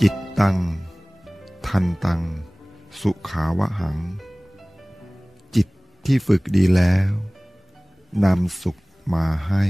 จิตัง ทันตัง สุขาวะหัง จิตที่ฝึกดีแล้วนำสุขมาให้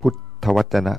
พุทธวจนะ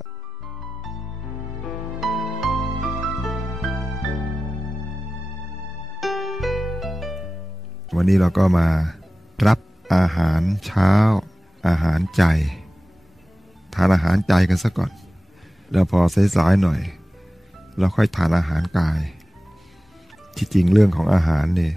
วันนี้เราก็มารับอาหารเช้า อาหารใจ ทานอาหารใจกันซะก่อน แล้วพอสายๆหน่อย เราค่อยทานอาหารกาย ที่จริงเรื่องของอาหารเนี่ย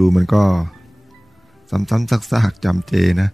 ดูๆมันก็ซ้ำๆซากๆจำเจนะ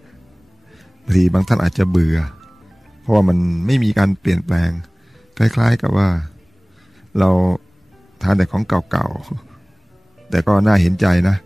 บางทีบางท่านอาจจะเบื่อ เพราะว่ามันไม่มีการเปลี่ยนแปลง คล้าย ๆ กับว่า เราทานแต่ของเก่าๆแต่ก็น่าเห็นใจนะ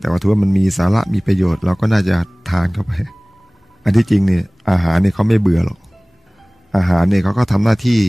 แต่ว่าถือว่ามันมีสาระมีประโยชน์ เราก็น่าจะทานเข้าไป อันที่จริงเนี่ยอาหารเนี่ยเขาไม่เบื่อหรอก อาหารเนี่ยเขาก็ทำหน้าที่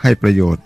ให้ประโยชน์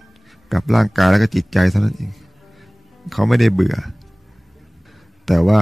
กับร่างกายและก็จิตใจเท่านั้นเองเขาไม่ได้เบื่อ แต่ว่า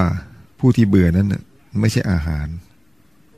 ผู้ที่เบื่อนั้นน่ะไม่ใช่อาหาร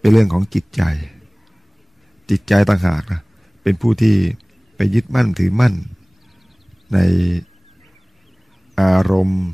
เป็นเรื่องของจิตใจ จิตใจต่างหากนะเป็นผู้ที่ไปยึดมั่นถือมั่น ในอารมณ์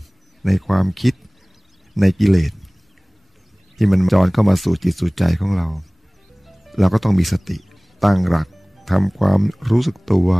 ในความคิดในกิเลส ที่มันจรเข้ามาสู่จิตสู่ใจของเรา เราก็ต้องมีสติตั้งหลักทำความรู้สึกตัว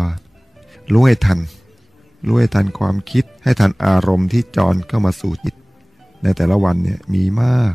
รู้ให้ทัน รู้ให้ทันความคิดให้ทันอารมณ์ที่จรเข้ามาสู่จิต ในแต่ละวันเนี่ยมีมาก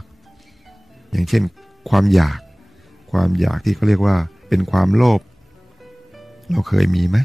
อย่างเช่น ความอยาก ความอยากที่เขาเรียกว่าเป็นความโลภเราเคยมีไหม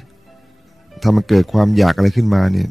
ถ้ามันเกิดความอยากอะไรขึ้นมาเนี่ย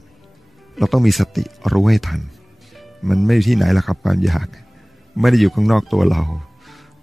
เราต้องมีสติรู้ให้ทัน มันไม่อยู่ที่ไหนละครับความอยาก ไม่ได้อยู่ข้างนอกตัวเรา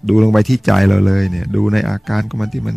ดูลงไปที่ใจเราเลยเนี่ย ดูในอาการของมันที่มัน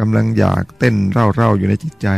กำลังอยากเต้นเร่าๆอยู่ในจิตใจ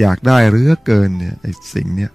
อยากได้เรือเกินเนี่ยไอ้สิ่งเนี่ย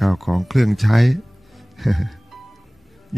ข้าวของเครื่องใช้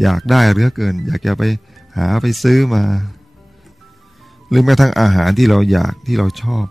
อยากได้เรือเกิน อยากจะไปหาไปซื้อมา หรือแม้ทั้งอาหารที่เราอยากที่เราชอบ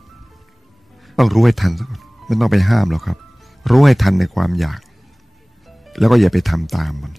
ต้องรู้ให้ทันซะก่อนไม่ต้องไปห้ามหรอกครับ รู้ให้ทันในความอยาก แล้วก็อย่าไปทำตามมัน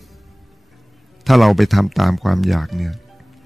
ถ้าเราไปทำตามความอยากเนี่ย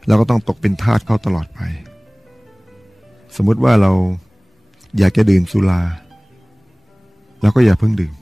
เราก็ต้องตกเป็นทาสเขาตลอดไป สมมติว่าเราอยากจะดื่มสุราเราก็อย่าเพิ่งดื่ม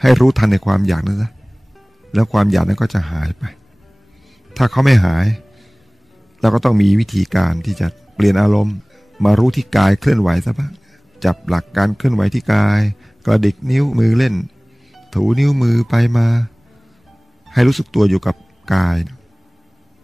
ให้รู้ทันในความอยากนั้นนะแล้วความอยากนั้นก็จะหายไป ถ้าเขาไม่หาย เราก็ต้องมีวิธีการที่จะเปลี่ยนอารมณ์ มารู้ที่กายเคลื่อนไหวซะบ้างจับหลักการเคลื่อนไหวที่กายกระดิกนิ้วมือเล่น ถูนิ้วมือไปมา ให้รู้สึกตัวอยู่กับ กาย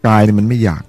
กายเนี่ยมันไม่อยาก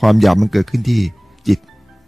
ความอยากมันเกิดขึ้นที่จิต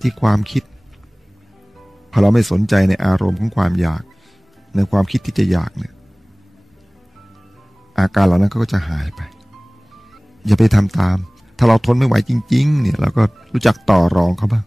ที่ความคิด พอเราไม่สนใจในอารมณ์ของความอยาก ในความคิดที่จะอยากเนี่ย อาการเหล่านั้นก็จะหายไป อย่าไปทำตาม ถ้าเราทนไม่ไหวจริง ๆ เนี่ยเราก็รู้จักต่อรองเขาบ้าง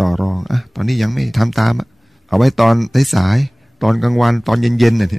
ต่อรองอะตอนนี้ยังไม่ทำตามอะเอาไว้ตอนสายตอนกลางวันตอนเย็นๆเนี่ย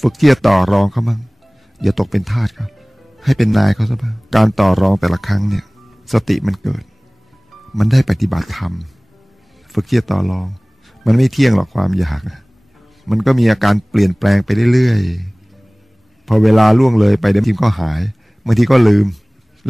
ฝึกที่จะต่อรองเขาบ้างอย่าตกเป็นทาสครับ ให้เป็นนายเขาซะบ้างการต่อรองแต่ละครั้งเนี่ย สติมันเกิด มันได้ปฏิบัติธรรม ฝึกเที่จะต่อรอง มันไม่เที่ยงหรอกความอยาก มันก็มีอาการเปลี่ยนแปลงไปเรื่อยๆ พอเวลาล่วงเลยไปเดี๋ยวทีมก็หาย บางทีก็ลืม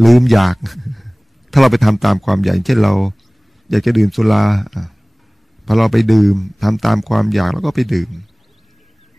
ลืมอยาก ถ้าเราไปทำตามความอยากเช่นเรา อยากจะดื่มสุราพอเราไปดื่มทำตามความอยากแล้วก็ไปดื่ม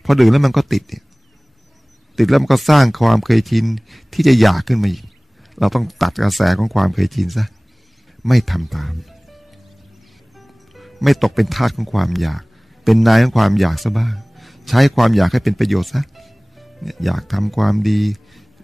พอดื่มแล้วมันก็ติดเนี่ย ติดแล้วมันก็สร้างความเคยชินที่จะอยากขึ้นมาอีก เราต้องตัดกระแสของความเคยชินซะไม่ทำตาม ไม่ตกเป็นทาสของความอยาก เป็นนายของความอยากซะบ้าง ใช้ความอยากให้เป็นประโยชน์ซะอยากทำความดี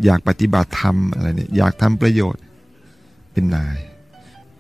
อยากปฏิบัติธรรมอะไรเนี่ยอยากทำประโยชน์ เป็นนาย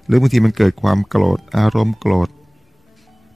หรือบางทีมันเกิดความโกรธอารมณ์โกรธ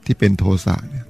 ที่เป็นโทสะเนี่ย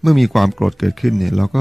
เมื่อมีความโกรธเกิดขึ้นเนี่ย เราก็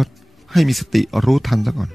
ให้มีสติรู้ทันซะก่อน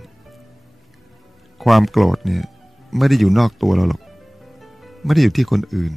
ความโกรธเนี่ยไม่ได้อยู่นอกตัวเราหรอก ไม่ได้อยู่ที่คนอื่น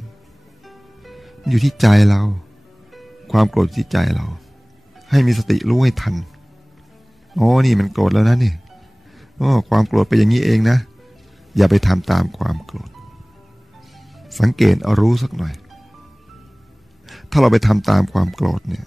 อยู่ที่ใจเรา ความโกรธที่ใจเรา ให้มีสติรู้ให้ทัน โอ้นี่มันโกรธแล้วนะนี่โอ้ความโกรธไปอย่างนี้เองนะ อย่าไปทำตามความโกรธ สังเกตเอารู้สักหน่อย ถ้าเราไปทำตามความโกรธเนี่ย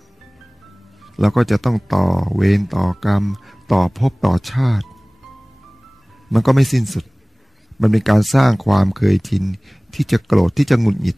เราก็จะต้องต่อเวรต่อกรรม ต่อภพต่อชาติ มันก็ไม่สิ้นสุด มันเป็นการสร้างความเคยชินที่จะโกรธที่จะหงุดหงิด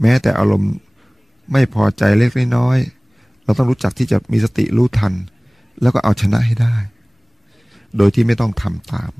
แม้แต่อารมณ์ไม่พอใจเล็กน้อยเราต้องรู้จักที่จะมีสติรู้ทัน แล้วก็เอาชนะให้ได้ โดยที่ไม่ต้องทำตาม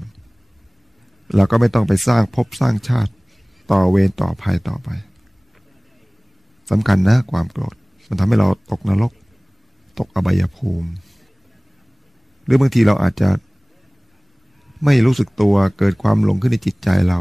เราก็ไม่ต้องไปสร้างภพสร้างชาติ ต่อเวรต่อภัยต่อไปสำคัญนะความโกรธ มันทำให้เราตกนรก ตกอบายภูมิ หรือบางทีเราอาจจะ ไม่รู้สึกตัวเกิดความหลงขึ้นในจิตใจเรา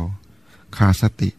ขาดสติ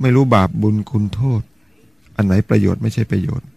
ไม่รู้บาปบุญคุณโทษ อันไหนประโยชน์ไม่ใช่ประโยชน์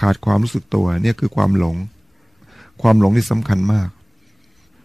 ขาดความรู้สึกตัวเนี่ยคือความหลง ความหลงที่สำคัญมาก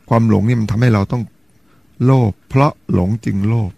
ความหลงนี่มันทำให้เราต้องโลภเพราะหลงจึงโลภ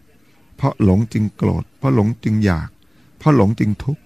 เพราะหลงจึงโกรธ เพราะหลงจึงอยาก เพราะหลงจึงทุกข์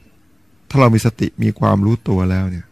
ถ้าเรามีสติมีความรู้ตัวแล้วเนี่ย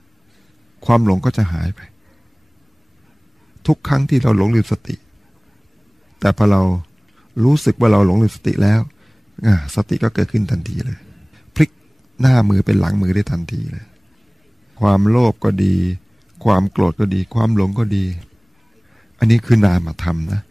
ความหลงก็จะหายไป ทุกครั้งที่เราหลงลืมสติ แต่พอเรารู้สึกว่าเราหลงลืมสติแล้วสติก็เกิดขึ้นทันทีเลย พลิกหน้ามือเป็นหลังมือได้ทันทีเลย ความโลภก็ดี ความโกรธก็ดี ความหลงก็ดี อันนี้คือนามธรรมนะ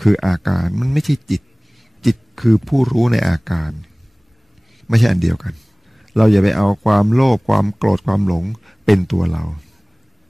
คืออาการมันไม่ใช่จิต จิตคือผู้รู้ในอาการ ไม่ใช่อันเดียวกัน เราอย่าไปเอาความโลภความโกรธความหลงเป็นตัวเรา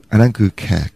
อันนั้นคือแขก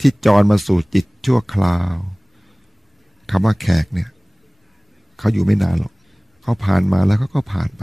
ที่จรมาสู่จิตชั่วคราวคำว่าแขกเนี่ยเขาอยู่ไม่นานหรอกเขาผ่านมาแล้วเขาก็ผ่านไป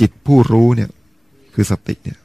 จิตผู้รู้เนี่ย คือสติเนี่ย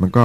มันก็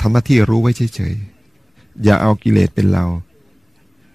ทำหน้าที่รู้ไว้เฉยๆอย่าเอากิเลสเป็นเรา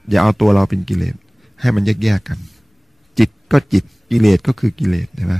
อย่าเอาตัวเราเป็นกิเลสให้มันแยกๆกัน จิตก็จิตกิเลสก็คือกิเลสใช่ไหม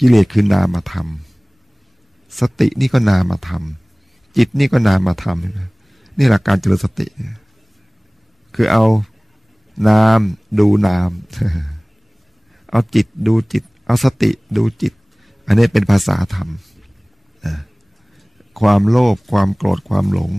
กิเลสคือนามธรรม สตินี่ก็นามธรรม จิตนี่ก็นามธรรมนี่หลักการเจริญสติเนี่ยคือเอานามดูนาม เอาจิตดูจิต เอาสติดูจิต อันนี้เป็นภาษาธรรม ความโลภความโกรธความหลง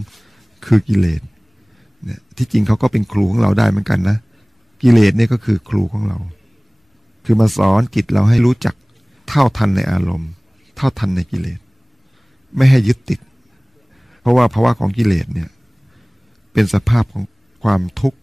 คือกิเลสเนี่ยที่จริงเขาก็เป็นครูของเราได้เหมือนกันนะ กิเลสเนี่ยก็คือครูของเรา คือมาสอนจิตเราให้รู้จัก เท่าทันในอารมณ์ เท่าทันในกิเลส ไม่ให้ยึดติด เพราะว่าภาวะของกิเลสเนี่ย เป็นสภาพของความทุกข์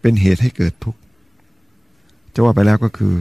เป็นเหตุให้เกิดทุกข์จะว่าไปแล้วก็คือ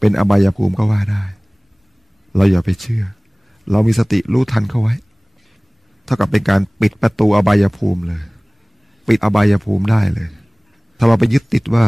เป็นอบายภูมิก็ว่าได้ เราอย่าไปเชื่อ เรามีสติรู้ทันเข้าไว้ เท่ากับเป็นการปิดประตูอบายภูมิเลย ปิดอบายภูมิได้เลย ถ้าเราไปยึดติดว่า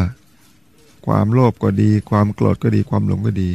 ความโลภก็ดี ความโกรธก็ดี ความหลงก็ดี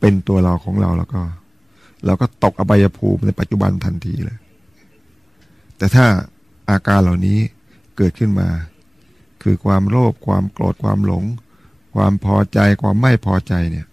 เป็นตัวเราของเราแล้วก็เราก็ตกอบายภูมิในปัจจุบันทันทีเลย แต่ถ้าอาการเหล่านี้เกิดขึ้นมา คือความโลภความโกรธความหลง ความพอใจความไม่พอใจเนี่ย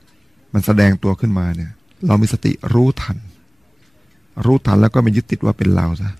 มันแสดงตัวขึ้นมาเนี่ย เรามีสติรู้ทัน รู้ทันแล้วก็ไม่ยึดติดว่าเป็นเราซะ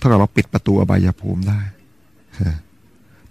ถ้าเราปิดประตูอบายภูมิได้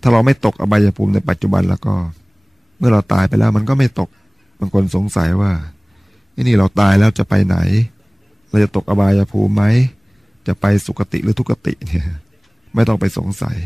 ถ้าเราไม่ตกอบายภูมิในปัจจุบันแล้วก็ เมื่อเราตายไปแล้วมันก็ไม่ตก บางคนสงสัยว่านี่เราตายแล้วจะไปไหน เราจะตกอบายภูมิไหม จะไปสุคติหรือทุกติเนี่ยไม่ต้องไปสงสัย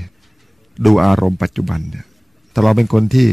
ดูอารมณ์ปัจจุบันเนี่ยถ้าเราเป็นคนที่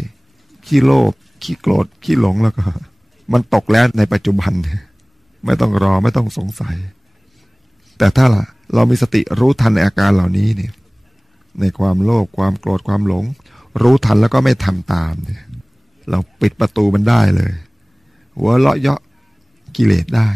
ขี้โลภขี้โกรธขี้หลงแล้วก็ มันตกแล้วในปัจจุบัน ไม่ต้องรอไม่ต้องสงสัย แต่ถ้าล่ะ เรามีสติรู้ทันอาการเหล่านี้เนี่ยในความโลภความโกรธความหลง รู้ทันแล้วก็ไม่ทำตามเนี่ย เราปิดประตูมันได้เลย หัวเลาะเยาะกิเลสได้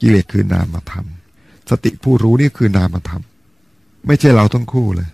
กิเลสคือนามธรรม สติผู้รู้นี่คือนามธรรม ไม่ใช่เราทั้งคู่เลย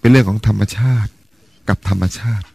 เป็นเรื่องของธรรมชาติกับธรรมชาติ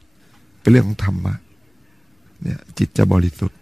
เป็นเรื่องของธรรมะเนี่ยจิตจะบริสุทธิ์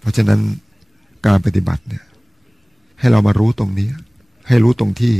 เพราะฉะนั้นการปฏิบัติเนี่ยให้เรามารู้ตรงนี้ ให้รู้ตรงที่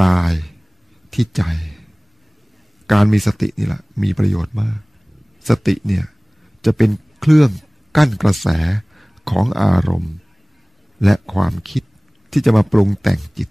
กายที่ใจ การมีสตินี่แหละมีประโยชน์มาก สติเนี่ยจะเป็นเครื่องกั้นกระแสของอารมณ์ และความคิดที่จะมาปรุงแต่งจิต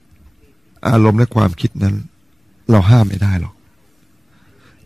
อารมณ์และความคิดนั้น เราห้ามไม่ได้หรอก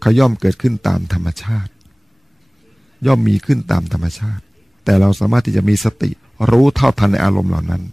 เขาย่อมเกิดขึ้นตามธรรมชาติ ย่อมมีขึ้นตามธรรมชาติ แต่เราสามารถที่จะมีสติรู้เท่าทันในอารมณ์เหล่านั้น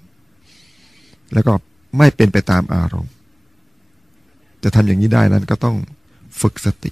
แล้วก็ไม่เป็นไปตามอารมณ์ จะทำอย่างนี้ได้นั้นก็ต้องฝึกสติ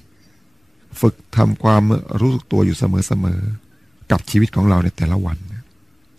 ฝึกทำความรู้สึกตัวอยู่เสมอๆกับชีวิตของเราในแต่ละวัน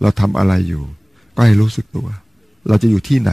เราทำอะไรอยู่ ก็ให้รู้สึกตัว เราจะอยู่ที่ไหน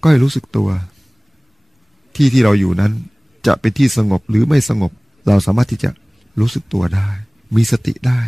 ก็ให้รู้สึกตัว ที่ที่เราอยู่นั้นจะเป็นที่สงบหรือไม่สงบ เราสามารถที่จะรู้สึกตัวได้ มีสติได้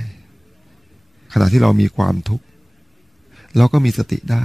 ขณะที่เรามีความทุกข์เราก็มีสติได้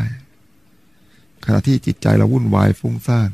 ขณะที่จิตใจเราวุ่นวายฟุ้งซ่าน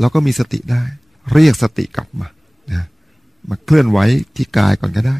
เราก็มีสติได้ เรียกสติกลับมา มาเคลื่อนไหวที่กายก่อนก็ได้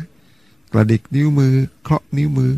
กระดิกนิ้วมือ เคาะนิ้วมือ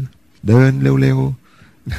เดินเร็ว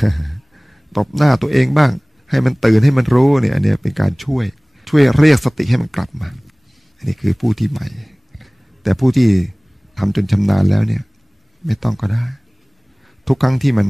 ๆตบหน้าตัวเองบ้าง ให้มันตื่นให้มันรู้เนี่ยอันนี้เป็นการช่วย ช่วยเรียกสติให้มันกลับมา อันนี้คือผู้ที่ใหม่ แต่ผู้ที่ทำจนชำนาญแล้วเนี่ย ไม่ต้องก็ได้ ทุกครั้งที่มัน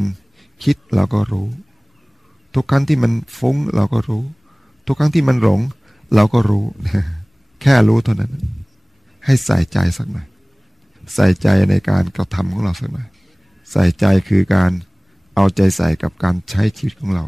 คิดเราก็รู้ ทุกครั้งที่มันฟุ้งเราก็รู้ ทุกครั้งที่มันหลง เราก็รู้ แค่รู้เท่านั้น ให้ใส่ใจสักหน่อย ใส่ใจในการกระทำของเราสักหน่อย ใส่ใจคือการเอาใจใส่กับการใช้ชีวิตของเรา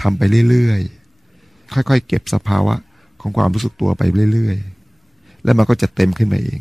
ทำไปเรื่อยๆ ค่อยๆ เก็บสภาวะของความรู้สึกตัวไปเรื่อยๆ แล้วมันก็จะเต็มขึ้นมาเอง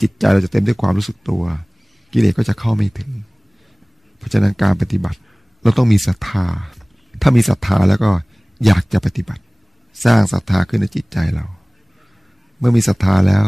จิตใจเราจะเต็มด้วยความรู้สึกตัว กิเลสก็จะเข้าไม่ถึง เพราะฉะนั้นการปฏิบัติเราต้องมีศรัทธา ถ้ามีศรัทธาแล้วก็อยากจะปฏิบัติ สร้างศรัทธาขึ้นในจิตใจเรา เมื่อมีศรัทธาแล้ว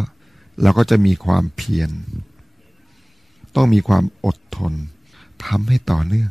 เราก็จะมีความเพียร ต้องมีความอดทนทำให้ต่อเนื่อง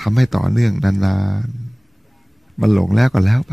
ทำให้ต่อเนื่องนานๆ มันหลงแล้วก็แล้วไป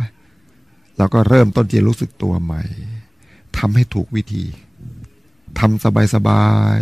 เราก็เริ่มต้นที่รู้สึกตัวใหม่ทำให้ถูกวิธีทำสบาย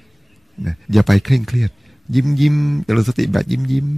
ๆนะอย่าไปเคร่งเครียด ยิ้มยิ้มเจริญสติแบบยิ้มยิ้ม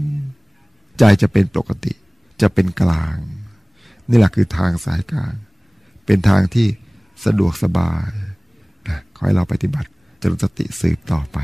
ใจจะเป็นปกติ จะเป็นกลาง นี่แหละคือทางสายกลาง เป็นทางที่ สะดวกสบายนะขอให้เราปฏิบัติจริญสติสืบต่อไป